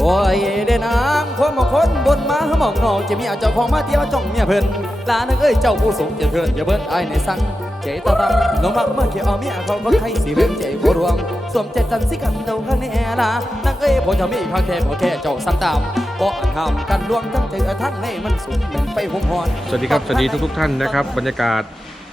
โอ้ยเด้นางความาคนบนมาหมองนอกจะมีเอาเจ้าของมาเที่ยวจ้องเมียเพิ่นลานึกเอ้ยเจ้าผู้สูงจะเพิ่นอย่าเพิ่นไอ้ายในสั่งใจตาตังลงมักเมื่อเขียวเอาเมียเขาก็ใครสิเรื่องใจบ่รวงสวมใจจันสิกันเดาข้างแน่ล่ะนักเอ้ยผมจะมีข้างแค่บ่แค่เจ้าสั่งตามบ่อันห้ามกันลวงทั้งใจทั้งในมันสุดเหมือนไปหุมหอนสวัสดีครับสวัสดีทุกๆท่านนะครับบรรยากาศ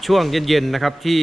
ช่วงเย็นๆนะครับที่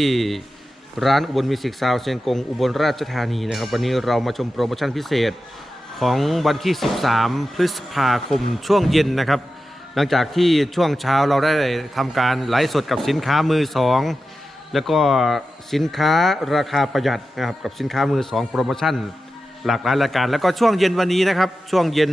ร้านอุบลมิวสิกซาวเชียงกงอุบลราชธานีนะครับวันนี้เรามาชมโปรโมชั่นพิเศษ ของวันที่ 13 พฤษภาคมช่วงเย็นนะครับ หลังจากที่ช่วงเช้าเราได้ทำการไลฟ์สดกับสินค้ามือสองแล้วก็สินค้าราคาประหยัดนะครับกับสินค้ามือสองโปรโมชั่น หลากหลายรายการ แล้วก็ช่วงเย็นวันนี้นะครับ ช่วงเย็น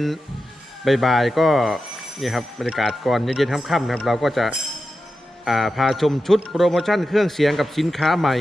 บ่ายๆก็นี่ครับบรรยากาศก่อนเย็นๆค่ำๆนะครับเราก็จะาพาชมชุดโปรโมชั่นเครื่องเสียงกับสินค้าใหม่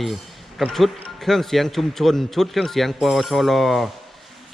กับชุดเครื่องเสียงชุมชน ชุดเครื่องเสียงปชร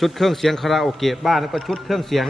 ชุดเครื่องเสียงคาราโอเกะบ้านแล้วก็ชุดเครื่องเสียง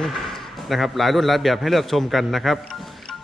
นะครับหลายรุ่นหลายแบบให้เลือกชมกันนะครับ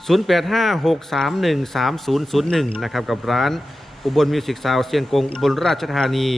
0856313001 นะครับกับร้านอุบลมิวสิกซาวเสียงกงอุบลราชธานี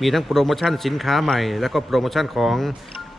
มีทั้งโปรโมชั่นสินค้าใหม่ แล้วก็โปรโมชั่นของ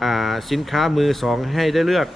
อาสินค้ามือสองให้ได้เลือก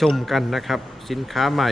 ชมกันนะครับ สินค้าใหม่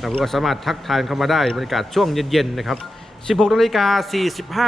เราก็สามารถทักทายเข้ามาได้บรรยากาศช่วงเย็นๆนะครับ 16นาฬิกา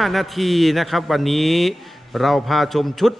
45 นาทีนะครับ วันนี้เราพาชมชุด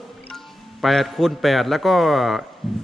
8คูณ8แล้วก็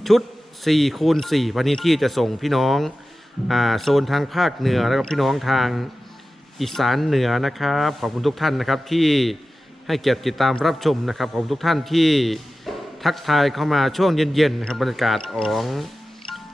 ชุด4คูณ4วันนี้ที่จะส่งพี่น้องอโซนทางภาคเหนือแล้วก็พี่น้องทางอีสานเหนือนะครับ ขอบคุณทุกท่านนะครับที่ให้เกียรติติดตามรับชมนะครับขอบคุณทุกท่านที่ทักทายเข้ามาช่วงเย็นๆนะครับบรรยากาศของ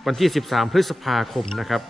วันที่ 13 พฤษภาคมนะครับ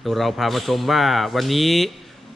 เดี๋ยวเราพามาชมว่าวันนี้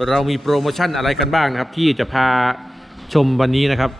เรามีโปรโมชั่นอะไรกันบ้างนะครับ ที่จะพาชมวันนี้นะครับ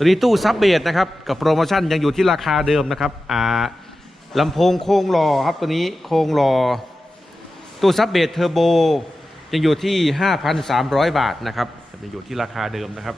ตัวนี้ตู้ซับเบสนะครับกับโปรโมชั่นยังอยู่ที่ราคาเดิมนะครับอ่าลำโพงโค้งรอครับตัวนี้โค้งรอ ตู้ซับเบสเทอร์โบยังอยู่ที่ 5,300 บาทนะครับยังอยู่ที่ราคาเดิมนะครับ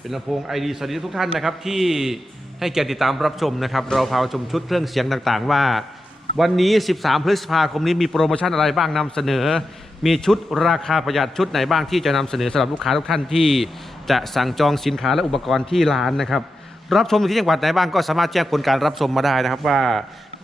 เป็นลำโพง ID สวัสดีทุกท่านนะครับที่ให้เกียรติติดตามรับชมนะครับ เราพาชมชุดเครื่องเสียงต่างๆ ว่า วันนี้ 13 พฤษภาคมนี้มีโปรโมชั่นอะไรบ้างนำเสนอ มีชุดราคาประหยัดชุดไหนบ้างที่จะนำเสนอสำหรับลูกค้าทุกท่านที่ จะสั่งจองสินค้าและอุปกรณ์ที่ร้านนะครับ รับชมที่จังหวัดไหนบ้างก็สามารถแจ้งผลการรับชมมาได้นะครับว่า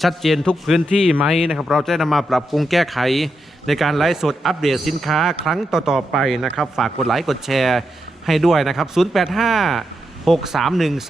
ชัดเจนทุกพื้นที่ไหมนะครับ เราจะได้นำมาปรับปรุงแก้ไข ในการไลฟ์สดอัปเดตสินค้าครั้งต่อๆไปนะครับ ฝากกดไลค์กดแชร์ให้ด้วยนะครับ 085 631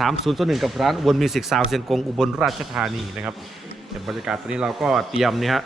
3001กับร้านอุบลมิวสิกซาวเสียงกงอุบลราชธานีนะครับบรรยากาศตอนนี้เราก็เตรียมนี่ฮะ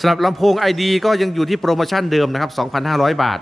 สำหรับลำโพง ID ก็ยังอยู่ที่โปรโมชั่นเดิมนะครับ 2,500 บาท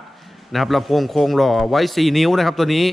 นะครับลำโพงโครงหล่อไว้ 4 นิ้วนะครับตัวนี้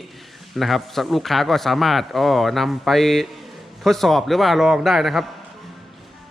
นะครับลูกค้าก็สามารถอ้อนำไปทดสอบหรือว่าลองได้นะครับ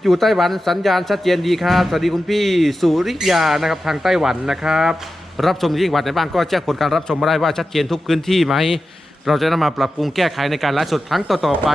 อยู่ไต้หวันสัญญาณชัดเจนดีครับ สวัสดีคุณพี่สุริยานะครับทางไต้หวันนะครับ รับชมที่จังหวัดไหนบ้างก็แจ้งผลการรับชมมาได้ว่าชัดเจนทุกพื้นที่ไหมเราจะนำมาปรับปรุงแก้ไขในการไลฟ์สดครั้งต่อๆไป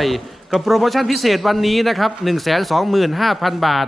กับโปรโมชั่นพิเศษวันนี้นะครับ1 2 5 0 0 0 บาท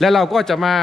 และเราก็จะมา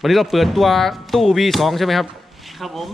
วันนี้เราเปิดตัวตู้ V2 ใช่ไหมครับ ครับผม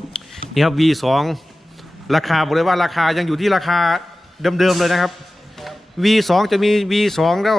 นี่ครับ V2 ราคาบอกเลยว่าราคายังอยู่ที่ราคาเดิมๆเลยนะครับ V2 จะมี V2 แล้ว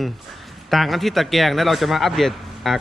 2.1 ต่างกันที่ตะแกรงนะเราจะมาอัปเดต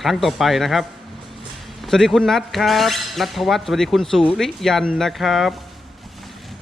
ครั้งต่อไปนะครับ สวัสดีคุณนัทครับนัทวัฒน์สวัสดีคุณสุริยันนะครับ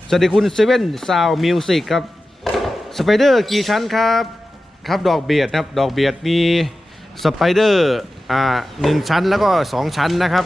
สวัสดีคุณเซเว่นซาวมิวสิกครับสไปเดอร์กี่ชั้นครับครับดอกเบียดครับดอกเบียดมีสไปเดอร์อ่าหนึ่งชั้นแล้วก็สองชั้นนะครับ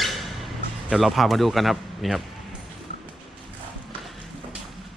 ดี๋ยวเราพามาดูกันครับนี่ครับ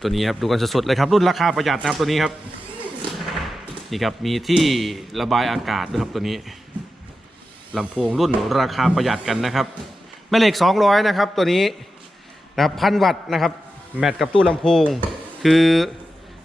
ตัวนี้ครับดูกันสดๆเลยครับรุ่นราคาประหยัดนะครับตัวนี้ครับนี่ครับมีที่ระบายอากาศด้วยครับตัวนี้ลำโพงรุ่นราคาประหยัดกันนะครับแม่เหล็ก 200 นะครับ ตัวนี้นะครับพันวัตต์นะครับ แมทกับตู้ลำโพง คือ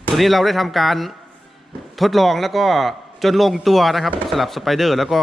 ตัวนี้เราได้ทำการทดลองแล้วก็จนลงตัวนะครับสลับสไปเดอร์ แล้วก็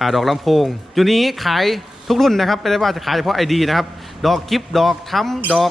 อดอกลำโพงอยู่นี้ขาย ทุกรุ่นนะครับไม่ได้ว่าจะขายเฉพาะไอดีนะครับดอกกิฟดอกทั้มดอก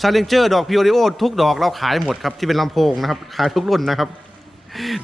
ซาเลนเจอร์ดอกพิโอริโอทุกดอกเราขายหมดครับที่เป็นลำโพงนะครับขายทุกรุ่นนะครับ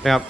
นะครับ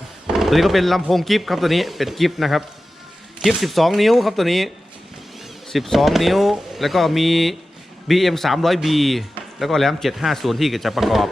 ตัวนี้ก็เป็นลำโพงกิฟครับตัวนี้เป็นกิฟนะครับกิฟ12 นิ้วครับตัวนี้ 12 นิ้ว แล้วก็มี BM 300B แล้วก็แรม750 ที่จะประกอบ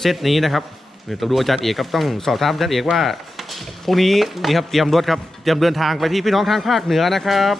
เซตนี้นะครับเดี๋ยวต้องดูอาจารย์เอกครับต้องสอบถามอาจารย์เอกว่าพรุ่งนี้นี่ครับเตรียมรถครับเตรียมเดินทางไปที่พี่น้องทางภาคเหนือนะครับ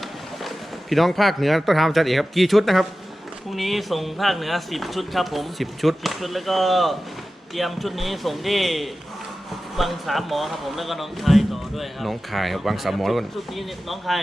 พี่น้องภาคเหนือต้องถามอาจารย์เอกครับกี่ชุดนะครับ พรุ่งนี้ส่งภาคเหนือ 10 ชุดครับผม10 ชุด 10 ชุดแล้วก็เตรียมชุดนี้ส่งที่วังสามหมอครับผมแล้วก็น้องชายต่อด้วยครัน้องคายครับวังสามหมอแล้วก็ ชุดนี้เนี่ยน้องชาย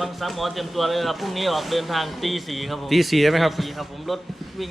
วังสามหมอเตรียมตัวเลยครับพรุ่งนี้ออกเดินทางตีสี่ครับผมตีสี่ได้ไหมครับ ตีสี่ครับผมรถวิ่ง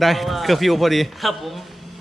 ได้เพราะว่า เคอร์ฟิวพอดีครับผม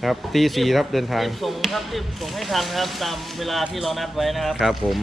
ครับตีสี่ครับเดินทางรีบส่งครับรีบส่งให้ทันครับตามเวลาที่เรานัดไว้นะครับครับผม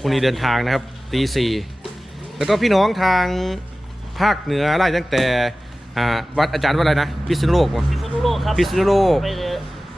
พรุ่งนี้เดินทางนะครับตีสี่ แล้วก็พี่น้องทางภาคเหนือไล่ตั้งแต่อ่าวัดอาจารย์วัดอะไรนะพิษณุโลกวะ พิษณุโลกครับพิษณุโลก ไปเลย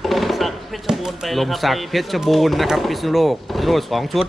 ลมศักดิ์เพชรบูรณ์ไปลเลยมครับศักดิ์ไปเพชรบูรณ์นะครับพิษณุโลกพิษณุโลกสองชุด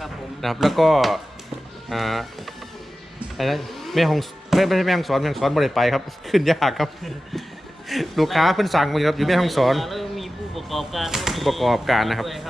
ครับผมนะครับแล้วก็อ่าอะไรนะแม่ฮองไม่ไม่ใช่แม่ฮองสอนแม่ฮองสอนบริไปครับ ขึ้นยากครับ ลูกค้าเพิ่นสั่งมาอยู่ครับอยู่แม่ฮองสอน แล้วก็มีผู้ประกอบการก็มีผู้ประกอบการนะครับ ด้วย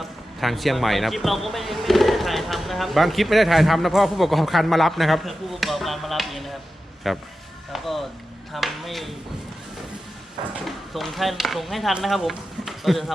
ทางเชียงใหม่นะครับคลิปเราก็ไม่ได้ไม่ได้ถ่ายทำนะครับบางคลิปไม่ได้ถ่ายทำนะเพราะผู้ประกอบการมารับนะครับ ผู้ประกอบการมารับเองนะครับ ครับแล้วก็ทำให้ส่งให้ส่งให้ทันนะครับผมเราจะท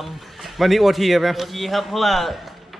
วันนี้โอทีไหมำโอทีครับ เพราะว่า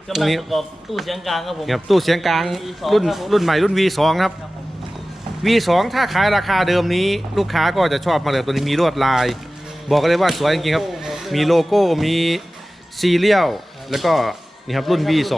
กำลังประกอบตู้เสียงกลางครับผม ครับตู้เสียงกลางรุ่นรุ่นใหม่รุ่น V2 ครับ ครับผม V2 ถ้าขายราคาเดิมนี้ ลูกค้าก็จะชอบมากเลยตัวนี้มีลวดลาย บอกกันเลยว่าสวยจริงๆครับ มีโลโก้มีซีเรียล แล้วก็นี่ครับรุ่น V2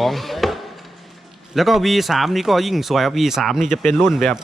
แล้วก็ V3 นี่ก็ยิ่งสวยครับ V3 นี่จะเป็นรุ่นแบบ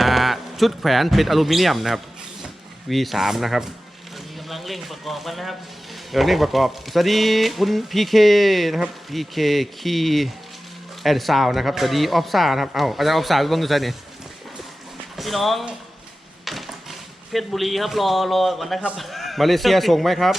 อ่าชุดแขวนเป็นอลูมิเนียมนะครับ V3 นะครับตอนนี้กำลังเร่งประกอบกันนะครับเดี๋ยวเร่งประกอบ สวัสดีคุณ PK นะครับ PK Key and Sound นะครับ สวัสดีออฟซ่านะครับ เอ้าอาจารย์ออฟซ่าไปเบ้างดูใช่นี่พี่น้องเพชรบุรีครับรอรอก่อนนะครับ มาเลเซียส่งไหมครับ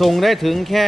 ส่งได้ถึงแค่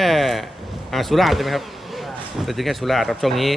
อ่าสุราษฎร์ใช่ไหมครับแต่ถึงแค่สุราษฎร์ครับช่วงนี้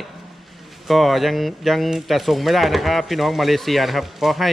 ก็ยังยังจะส่งไม่ได้นะครับ พี่น้องมาเลเซียนะครับเพราะให้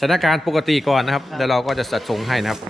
สถานการณ์ปกติก่อนนะครับ แล้วเราก็จะจัดส่งให้นะครับ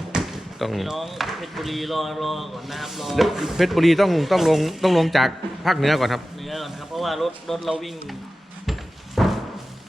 ต้องพี่น้องเพชรบุรีรอรอก่อนนะครับรอเดี๋ยวเพชรบุรีต้องต้องลงต้องลงจากภาคเหนือก่อนครับ เนื้อก่อนครับ เพราะว่ารถรถเราวิ่ง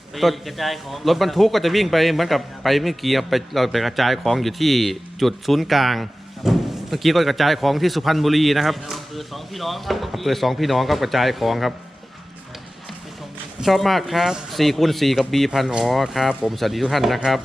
ไปรถ กระจายของรถบรรทุกก็จะวิ่งไปเหมือนกับไปเมื่อกี้ครับไปเราไปกระจายของอยู่ที่จุดศูนย์กลาง เมื่อกี้ก็กระจายของที่สุพรรณบุรีนะครับครับคือสองพี่น้องครับเมื่อกี้เพื่อสองพี่น้องครับกระจายของครับเป็นตรงนี้ชอบมากครับ4คูณ4กับ B พันอ๋อครับ ผมสวัสดีทุกท่านนะครับ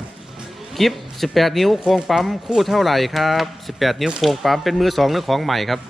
คลิป18 นิ้วโครงปั๊มคู่เท่าไหร่ครับ 18 นิ้วโครงปั๊มเป็นมือ2หรือของใหม่ครับ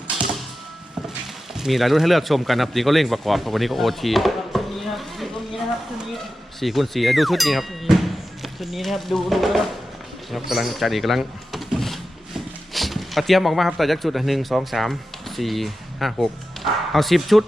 มีหลายรุ่นให้เลือกชมกันครับนี่ก็เร่งประกอบครับวันนี้ก็ OT ชุดนี้นะครับชุดนี้นะครับชุดนี้4คูณ4แล้วดูชุดนี้ครับชุดนี้นะครับดูดูนะครับครับกำลังจานอีกกำลัง เอาเตรียมออกมาครับแต่ยักษ์ชุดหนึ่งสองสามสี่ห้าหกเอาสิบชุด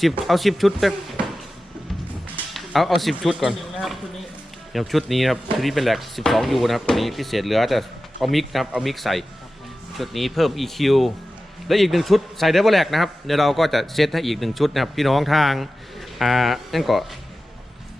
สิบเอาสิบชุดเต็มเอาเอาสิบชุดก่อนหนึ่งนะครับชุดนี้เดี๋ยวชุดนี้ครับชุดนี้เป็นแหลก12ยูนะครับตัวนี้พิเศษเหลือแต่เอามิกนะครับเอามิกใส่ชุดนี้เพิ่ม EQ และอีกหนึ่งชุดใส่ไดเวอร์แลกนะครับเดี๋ยวเราก็จะเซตให้อีกหนึ่งชุดนะครับพี่น้องทางอ่านั่นก็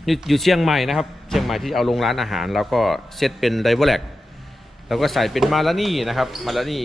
อยู่อยู่เชียงใหม่นะครับ เชียงใหม่ที่เอาลงร้านอาหาร แล้วก็เซตเป็นไดเวอร์แลก แล้วก็ใส่เป็นมาลานี่นะครับมาลานี่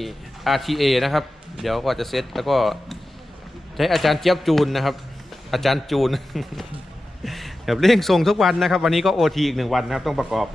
RTA นะครับ เดี๋ยวก็จะเซตแล้วก็ใช้อาจารย์เจี๊ยบจูนนะครับ อาจารย์จูนแบบเร่งส่งทุกวันนะครับ วันนี้ก็โอทีอีกหนึ่งวันนะครับ ต้องประกอบ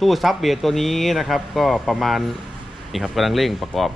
ตู้ซับเบสตัวนี้นะครับ ก็ประมาณนี่ครับกำลังเร่งประกอบ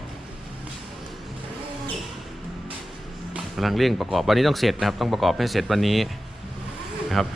กำลังเร่งประกอบวันนี้ต้องเสร็จนะครับ ต้องประกอบให้เสร็จวันนี้นะครับ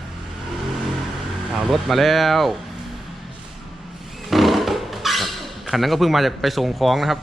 เอารถมาแล้ว คันนั้นก็เพิ่งมาจากไปส่งของนะครับ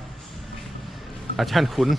อาจารย์ขุน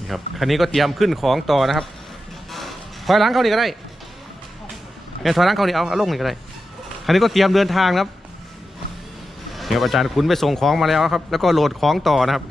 นี่ครับคันนี้ก็เตรียมขึ้นของต่อนะครับถอยหลังเขานี่ก็ได้เนี่ยถอยหลังเขานี่เอาเอาลงนี่ก็ได้คันนี้ก็เตรียมเดินทางนะครับเนี่ยอาจารย์ขุนไปส่งของมาแล้วครับ แล้วก็โหลดของต่อนะครับ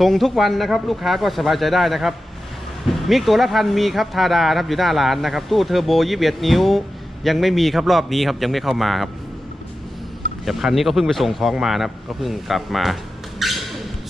ส่งทุกวันนะครับ ลูกค้าก็สบายใจได้นะครับมิกตัวละพันมีครับทาดานะครับอยู่หน้าร้านนะครับ ตู้เทอร์โบ 21 นิ้ว ยังไม่มีครับรอบนี้ครับยังไม่เข้ามาครับ เดี๋ยวคันนี้ก็เพิ่งไปส่งของมานะครับ ก็เพิ่งกลับมา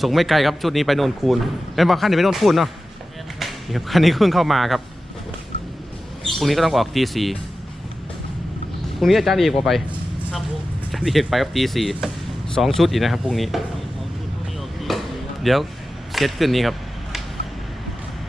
ส่งไม่ไกลครับชุดนี้ไปโนนคูนเป็นบางคันนี่ไปโนนคูนเนาะเนี่ยนะครับนี่ครับคันนี้ก็เพิ่งเข้ามาครับพรุ่งนี้ก็ต้องออกตีสี่พรุ่งนี้อาจารย์เอกว่าไปครับผมอาจารย์เอกไปครับตีสี่สองชุดอีกนะครับพรุ่งนี้ของชุดพวกนี้ออกดีดีครับเดี๋ยวเซ็ตขึ้นนี้ครับ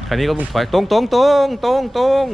คันนี้ก็เพิ่งถอยตรงตรงตรงตรงตรง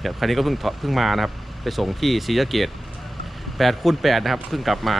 เดี๋ยวคันนี้ก็เพิ่งถอยเพิ่งมานะครับ ไปส่งที่ศรีสะเกด แปดคูณแปดนะครับเพิ่งกลับมา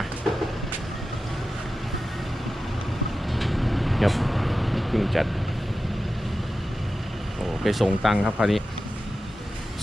ครับเพิ่งจัด โอ้ไปส่งตังค์ครับคราวนี้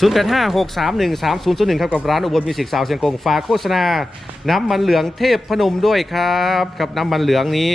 0 8 5 6 3 1 3 0 0 1 ครับ กับร้านอุบลมิวสิกซาวเชียงกงฝากโฆษณา น้ำมันเหลืองเทพพนมด้วยครับกับน้ำมันเหลืองนี้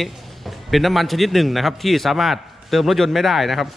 เป็นน้ำมันชนิดหนึ่งนะครับ ที่สามารถเติมรถยนต์ไม่ได้นะครับ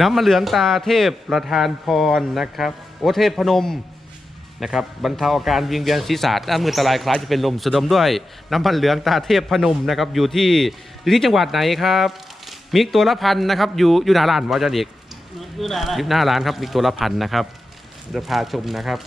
น้ำมันเหลืองตาเทพประธานพรนะครับ โอเทพพนม นะครับบรรเทาอาการวิงเวียนศีรษะหน้ามือตะลายคล้ายจะเป็นลมสะดมด้วย น้ำมันเหลืองตาเทพพนมนะครับอยู่ที่อยู่ที่จังหวัดไหนครับมิกตัวละพันนะครับอยู่อยู่หน้าร้านวาจารย์เอกดูได้ละอยู่หน้าร้านครับมิกตัวละพันนะครับเดี๋ยวพาชมนะครับ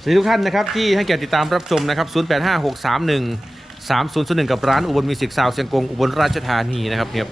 สวัสดีทุกท่านนะครับที่ให้เกียรติติดตามรับชมนะครับ 085631 3001 กับร้านอุบลมิวสิกซาวเชียงกงอุบลราชธานีนะครับเนี่ย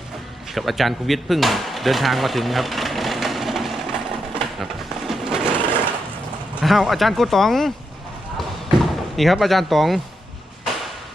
กับอาจารย์คุวิทย์เพิ่งเดินทางมาถึงครับครับ อ้าวอาจารย์โกตอง นี่ครับอาจารย์ตอง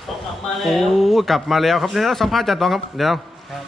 เขากลับมาแล้โอ้ว กลับมาแล้วครับเดี๋ยวสัมภาษณ์อาจารย์ตองครับเดี๋ยวครับ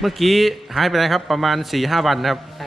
เมื่อกี้หายไปไหนครับ ประมาณ4ีหวันนะครับไป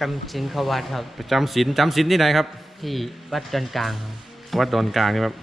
กำชินขวัดครับ ไปจำศีลจำศีลที่ไหนครับ ที่วัดดอนกลางครับวัดดอนกลางนี่ครับ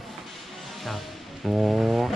ครับ โอ้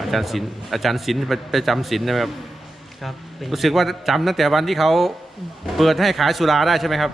อาจารย์ศิลป์อาจารย์ศิลป์ไปไปจำศิลป์นะครับครับเป็นรู้สึกว่าจำตั้งแต่วันที่เขาเปิดให้ขายสุราได้ใช่ไหมครับ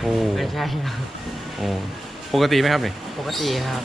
โอ้ ไม่ใช่ครับ โอ้ปกติไหมครับนี่ปกติครับ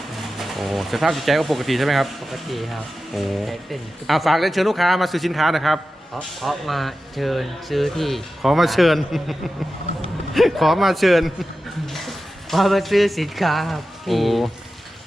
โอ้สภาพจิตใจก็ปกติใช่ไหมครับ ปกติครับโอ้แต่เต้นอาฝากเรียนเชิญลูกค้ามาซื้อสินค้านะครับเพราะเพราะมาเชิญซื้อที่ขอมาเชิญ ขอมาเชิญเพราะมาซื้อสินค้าครับโอ้ ที่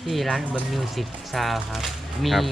ที่ร้านบัมมิวสิกซาวครับ มีครับ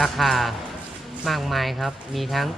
ราคามากมายครับ มีทั้ง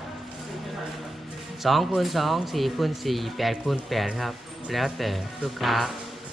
2คูณ2 4คูณ4 8คูณ8ครับ แล้วแต่ลูกค้า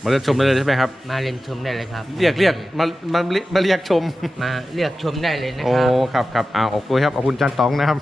มาเรียนชมได้เลยใช่ไหมครับ มาเรียนชมได้เลยครับเรียกเรียกมามามาเรียกชม มาเลือกชมได้เลยนะโอ้ครับครับครับอ้าวขอบคุณครับขอบคุณอาจารย์ตองนะครับ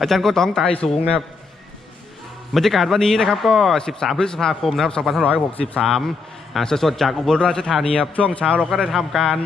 อาจารย์ก็ตองตายสูงนะครับบรรยากาศวันนี้นะครับก็ 13 พฤษภาคมนะครับ2563อ่าสดๆจากอุบลราชธานีครับช่วงเช้าเราก็ได้ทำการ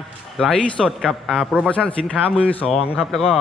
ไลฟ์สดกับอ่าโปรโมชั่นสินค้ามือสองครับแล้วก็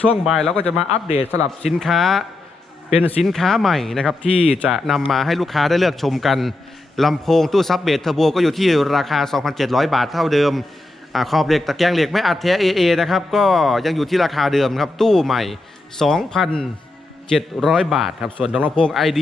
ช่วงบ่ายเราก็จะมาอัปเดตสลับสินค้า เป็นสินค้าใหม่นะครับที่จะนำมาให้ลูกค้าได้เลือกชมกันลำโพงตู้ซับเบสเทอร์โบก็อยู่ที่ราคา 2,700 บาทเท่าเดิมอขอบเหล็กตะแกรงเหล็กไม่อัดแท้ AA นะครับก็ยังอยู่ที่ราคาเดิมครับตู้ใหม่ 2,700 บาทครับส่วนลำโพง ID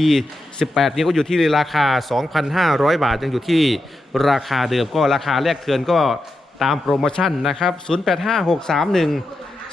18 นี้ก็อยู่ที่ราคา 2,500 บาท ยังอยู่ที่ราคาเดิมก็ราคาแลกเทือนก็ตามโปรโมชั่นนะครับ 085631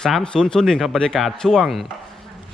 3001 ครับบรรยากาศช่วง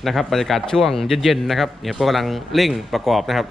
นะครับบรรยากาศช่วงเย็นๆนะครับเนี่ยพวกกำลังเร่งประกอบนะครับ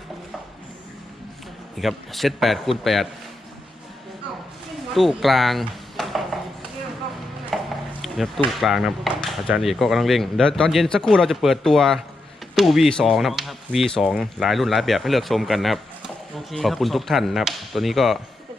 นี่ครับเซต8คูณ8ตู้กลางเนี่ยตู้กลางนะครับอาจารย์เอกก็กำลังเร่งเดี๋ยวตอนเย็นสักครู่เราจะเปิดตัวตู้ V2 นะครับ V2 หลายรุ่นหลายแบบให้เลือกชมกันนะครับโอเคขอบคุณทุกท่านนะครับ ตัวนี้ก็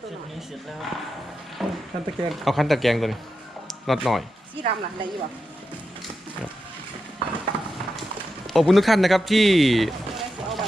เสร็จนี้เสร็จแล้วเอาคันตะแกรงตัวนี้น็อตหน่อยสีดำล่ะได้อยู่บ่ ขอบคุณทุกท่านนะครับที่เอาไป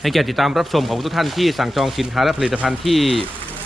ให้เกียรติติดตามรับชมของทุกท่านที่สั่งจองสินค้าและผลิตภัณฑ์ที่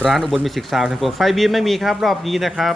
ร้านอุบลมิวสิกซาวด์ทางโปรไฟบีมไม่มีครับรอบนี้นะครับ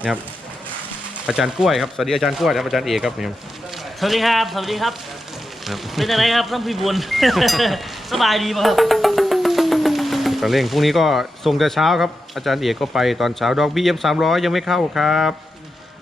นะครับ อาจารย์กล้วยครับสวัสดีอาจารย์กล้วยครับอาจารย์เอกครับเนี่ยสวัสดีครับ สวัสดีครับ ครับเป็นอะไรครับท่านพี่บุญ สบายดีป่ะครับกระเร่งพรุ่งนี้ก็ส่งแต่เช้าครับ อาจารย์เอกก็ไปตอนเช้าดอกบีเอ็มสามร้อยยังไม่เข้าครับ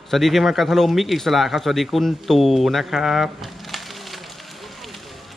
สวัสดีทีมงานการถล่มมิกอิสระครับ สวัสดีคุณตู่นะครับ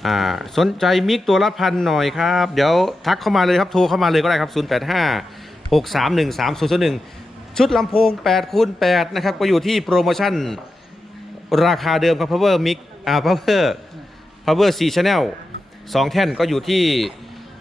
อ่าสนใจมิกตัวละพันหน่อยครับ เดี๋ยวทักเข้ามาเลยครับโทรเข้ามาเลยก็ได้ครับ 0 8 5 6 3 1 3 0 0 1 ชุดลำโพง8คูณ8นะครับ ก็อยู่ที่โปรโมชั่นราคาเดิมครับ power mic อ่า power power 4 channel 2 แท่นก็อยู่ที่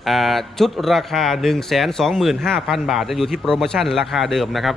อ่าชุดราคา 125,000 บาทจะอยู่ที่โปรโมชั่นราคาเดิมนะครับ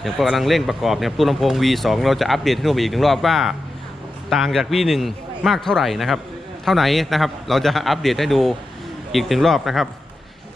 อย่างก็กำลังเร่งประกอบเนี่ยตู้ลำโพง V2 เราจะอัปเดตให้ดูอีกหนึ่งรอบว่า ต่างจาก V1 มากเท่าไหร่นะครับ เท่าไหนนะครับ เราจะอัปเดตให้ดูอีกหนึ่งรอบนะครับ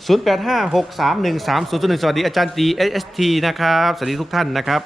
0856313001 สวัสดีอาจารย์ตี ST นะครับ สวัสดีทุกท่านนะครับ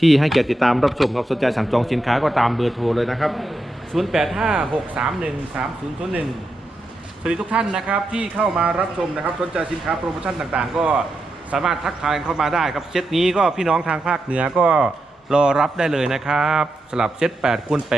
ที่ให้เกียรติติดตามรับชมครับสนใจสั่งจองสินค้าก็ตามเบอร์โทรเลยนะครับ 0856313001 สวัสดีทุกท่านนะครับที่เข้ามารับชมนะครับสนใจสินค้าโปรโมชั่นต่างๆ ก็สามารถทักทายเข้ามาได้ครับเซตนี้ก็พี่น้องทางภาคเหนือก็รอรับได้เลยนะครับสลับเซต8คูณ8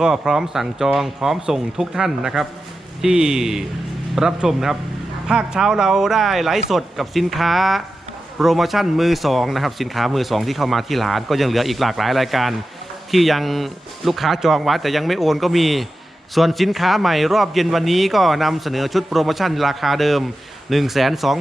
ก็พร้อมสั่งจองพร้อมส่งทุกท่านนะครับ ที่รับชมนะครับ ภาคเช้าเราได้ไลฟ์สดกับสินค้าโปรโมชั่นมือสองนะครับสินค้ามือสองที่เข้ามาที่ร้านก็ยังเหลืออีกหลากหลายรายการ ที่ยังลูกค้าจองไว้แต่ยังไม่โอนก็มีส่วนสินค้าใหม่รอบเย็นวันนี้ก็นำเสนอชุดโปรโมชั่นราคาเดิม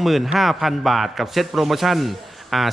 125,000 บาท กับเซตโปรโมชั่น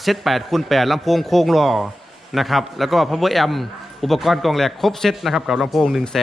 เซต8คูณ8ลำโพงโครงหล่อนะครับแล้วก็ power amp อุ ปกรณ์กล่องแหลกครบเซตนะครับกับลำโพง 1 0 0 0 0แ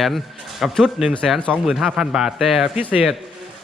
กับชุด 1 2 5 0 0 0 บาท แต่พิเศษ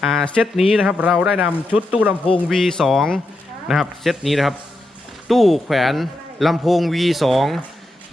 อ่าเซตนี้นะครับเราได้นำชุดตู้ลำโพง V2 นะครับเซตนี้นะครับ ตู้แขวนลำโพง V2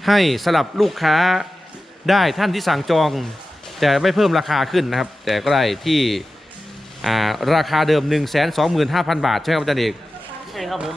ให้สลับลูกค้าได้ท่านที่สั่งจอง แต่ไม่เพิ่มราคาขึ้นนะครับ แต่ก็ได้ที่อ่าราคาเดิม 1 2 5 0 0 0 บาท ใช่ไหมครับอาจารย์เอกใช่ครับผม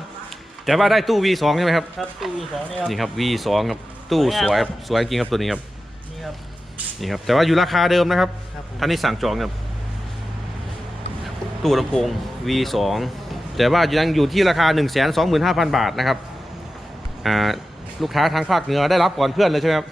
แต่ว่าได้ตู้ V2 ใช่ไหมครับครับตู้วีสองนี่ครับนี่ครับ V2 ครับ ตู้สวยครับสวยจริงครับตัวนี้ครับนี่ครับ นี่ครับ แต่ว่าอยู่ราคาเดิมนะครับครับผม ท่านที่สั่งจองครับ ตู้ลำโพง V2 แต่ว่ายังอยู่ที่ราคา 1 2 5 0 0 0 บาทนะครับอ่าลูกค้าทางภาคเหนือได้รับก่อนเพื่อนเลยใช่ไหมครับ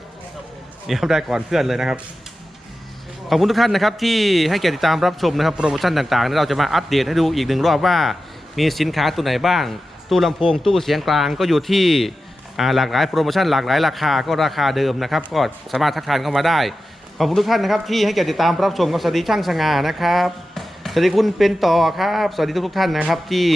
นี่ครับได้ก่อนเพื่อนเลยนะครับ ขอบคุณทุกท่านนะครับที่ให้เกียรติติดตามรับชมนะครับโปรโมชั่นต่างๆเราจะมาอัปเดตให้ดูอีกหนึ่งรอบว่ามีสินค้าตัวไหนบ้าง ตู้ลำโพง ตู้เสียงกลางก็อยู่ที่อ่า หลากหลายโปรโมชั่นหลากหลายราคาก็ราคาเดิมนะครับก็สามารถทักทายเข้ามาได้ ขอบคุณทุกท่านนะครับที่ให้เกียรติติดตามรับชมกับสวัสดีช่างสง่านะครับสวัสดีคุณเป็นต่อครับ สวัสดีทุกๆท่านนะครับที่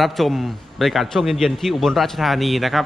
รับชมบรรยากาศช่วงเย็นๆที่อุบลราชธานีนะครับ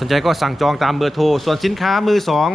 สนใจก็สั่งจองตามเบอร์โทร ส่วนสินค้ามือสอง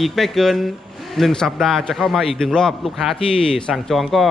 อีกไม่เกิน 1 สัปดาห์จะเข้ามาอีกหนึ่งรอบลูกค้าที่สั่งจองก็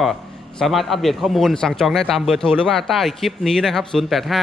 สามารถอัปเดตข้อมูลสั่งจองได้ตามเบอร์โทร หรือว่าใต้คลิปนี้นะครับ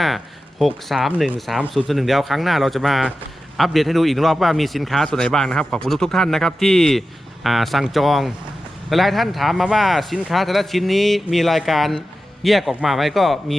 085 631 3001เดี๋ยวครั้งหน้าเราจะมาอัปเดตให้ดูอีกรอบว่ามีสินค้าตัวไหนบ้างนะครับ ขอบคุณทุกๆท่านนะครับที่สั่งจองหลายท่านถามมาว่าสินค้าแต่ละชิ้นนี้มีรายการแยกออกมาไหมก็มี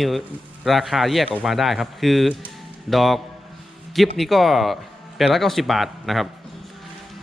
ราคาแยกออกมาได้ครับ คือดอกกิฟต์นี้ก็890บบาทนะครับ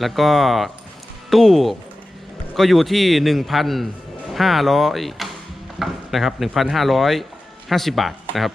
แล้วก็ตู้ก็อยู่ที่1,500นห้าร้อยนะครับ1,550บาทนะครับ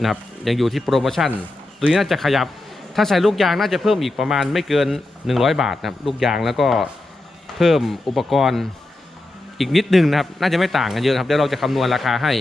นะครับยังอยู่ที่โปรโมชั่น ตัวนี้น่าจะขยับ ถ้าใส่ลูกยางน่าจะเพิ่มอีกประมาณไม่เกิน 100 บาทนะครับลูกยางแล้วก็เพิ่มอุปกรณ์อีกนิดนึงนะครับ น่าจะไม่ต่างกันเยอะครับเดี๋ยวเราจะคำนวณราคาให้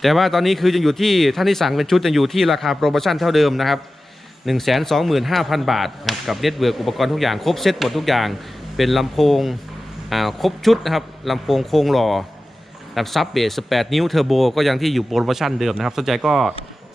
แต่ว่าตอนนี้คือยังอยู่ที่ท่านที่สั่งเป็นชุดยังอยู่ที่ราคาโปรโมชั่นเท่าเดิมนะครับ125,000 บาทครับกับเน็ตเวิร์กอุปกรณ์ทุกอย่างครบเซตหมดทุกอย่างเป็นลำโพงอ่าครบชุดนะครับลำโพงโครงหล่อแบบซับเบส8นิ้วเทอร์โบก็ยังที่อยู่โปรโมชั่นเดิมนะครับ สนใจก็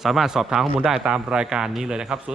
สามารถสอบถามข้อมูลได้ตามรายการนี้เลยนะครับ 085631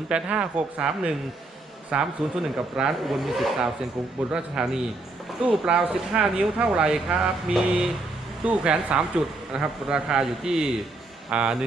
3001 กับร้านอุบลมิวสิกซาวเซียงกงอุบลราชธานี ตู้เปล่า 15 นิ้วเท่าไหร่ครับ มีตู้แขวน 3 จุดนะครับ ราคาอยู่ที่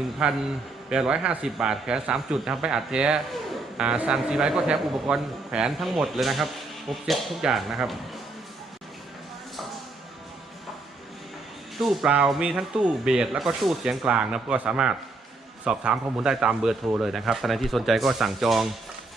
1,850 บาท แขวน 3 จุดนะครับไม่อัดแท้สั่งสีไว้ก็แถมอุปกรณ์แขวนทั้งหมดเลยนะครับ ครบเซ็ตทุกอย่างนะครับ ตู้เปล่ามีทั้งตู้เบสแล้วก็ตู้เสียงกลางนะครับก็สามารถ สอบถามข้อมูลได้ตามเบอร์โทรเลยนะครับท่านใดที่สนใจก็สั่งจอง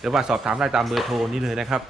หรือว่าสอบถามได้ตามเบอร์โทรนี้เลยนะครับ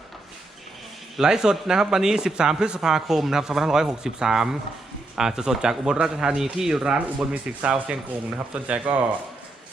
ไลฟ์สดนะครับวันนี้ 13 พฤษภาคมนะครับ2563อ่าสดๆจากอุบลราชธานีที่ร้านอุบลมิวสิกซาวเชียงกงนะครับสนใจก็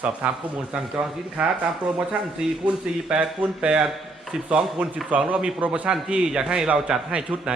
สอบถามข้อมูลสั่งจองสินค้าตามโปรโมชั่น4คูณ4 8คูณ8 12คูณ12แล้วก็มีโปรโมชั่นที่อยากให้เราจัดให้ชุดไหน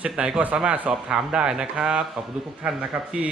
เซตไหนก็สามารถสอบถามได้นะครับ ขอบคุณทุกท่านนะครับที่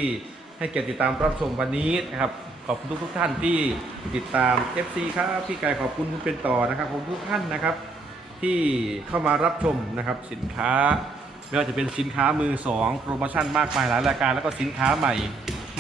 ให้เกียรติติดตามรับชมวันนี้นะครับขอบคุณทุกๆท่านที่ติดตาม FC ครับพี่ไก่ขอบคุณคุณเป็นต่อนะครับขอบคุณทุกท่านนะครับ ที่เข้ามารับชมนะครับสินค้าไม่ว่าจะเป็นสินค้ามือสองโปรโมชั่นมากมายหลายรายการ แล้วก็สินค้าใหม่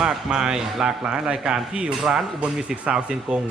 มากมายหลากหลายรายการที่ร้านอุบลมิวสิกซาวเซียงกง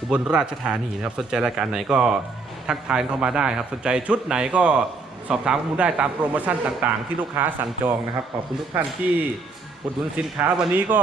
อุบลราชธานีนะครับสนใจรายการไหนก็ทักทายเข้ามาได้ครับ สนใจชุดไหนก็สอบถามข้อมูลได้ตามโปรโมชั่นต่างๆ ที่ลูกค้าสั่งจองนะครับขอบคุณทุกท่านที่ อุดหนุนสินค้าวันนี้ก็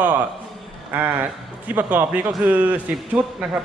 ที่ประกอบนี้ก็คือ 10 ชุดนะครับ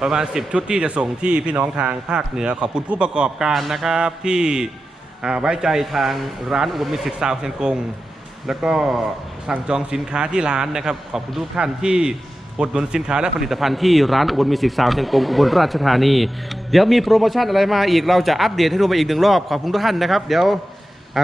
ประมาณ 10 ชุดที่จะส่งที่พี่น้องทางภาคเหนือขอบคุณผู้ประกอบการนะครับที่ไว้ใจทางร้านอุบลมิสิกซาวเชียงกง แล้วก็สั่งจองสินค้าที่ร้านนะครับ ขอบคุณทุกท่านที่อุดหนุนสินค้าและผลิตภัณฑ์ที่ร้านอุบลมิวสิกซาวเชียงกงอุบลราชธานี เดี๋ยวมีโปรโมชั่นอะไรมาอีกเราจะอัปเดตให้ดูมาอีกหนึ่งรอบขอบคุณทุกท่านนะครับ เดี๋ยว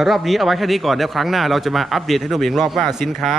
รอบนี้เอาไว้แค่นี้ก่อนเดี๋ยวครั้งหน้าเราจะมาอัปเดตให้ดูอีกหนึ่งรอบว่าสินค้า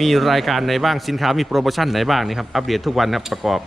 มีรายการไหนบ้างสินค้ามีโปรโมชั่นไหนบ้างนี่ครับอัปเดตทุกวันนะครับประกอบ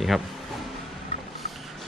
นี่ครับ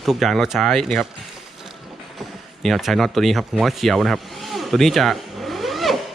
ทุกอย่างเราใช้นี่ครับนี่ครับใช้น็อตตัวนี้ครับหัวเขียวนะครับ ตัวนี้จะ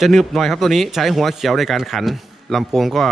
จะนึบหน่อยครับตัวนี้ใช้หัวเขียวในการขันลำโพงก็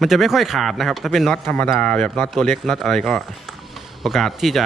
มันจะไม่ค่อยขาดนะครับ ถ้าเป็นน็อตธรรมดาแบบน็อตตัวเล็กน็อตอะไรก็โอกาสที่จะ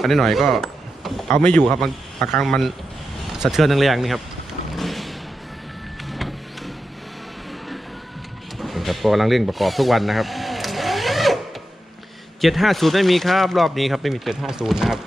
อันนี้หน่อยก็เอาไม่อยู่ครับบางบางครั้งมัน สะเทือนแรงๆนี่ครับนี่ครับก็กำลังเร่งประกอบทุกวันนะครับ 750 ไม่มีครับรอบนี้ครับไม่มี 750 นะครับ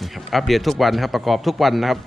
นี่ครับอัปเดตทุกวันนะครับประกอบทุกวันนะครับ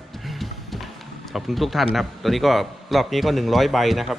ขอบคุณทุกท่านนะครับ ตอนนี้ก็รอบนี้ก็ 100 ใบนะครับ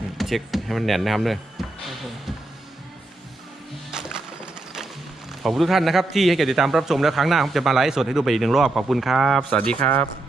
อืมเช็คให้มันแน่นนะครับด้วย ขอบคุณทุกท่านนะครับที่ให้เกียรติติดตามรับชมแล้วครั้งหน้าผมจะมาไลฟ์สดให้ดูไปอีกหนึ่งรอบขอบคุณครับ สวัสดีครับ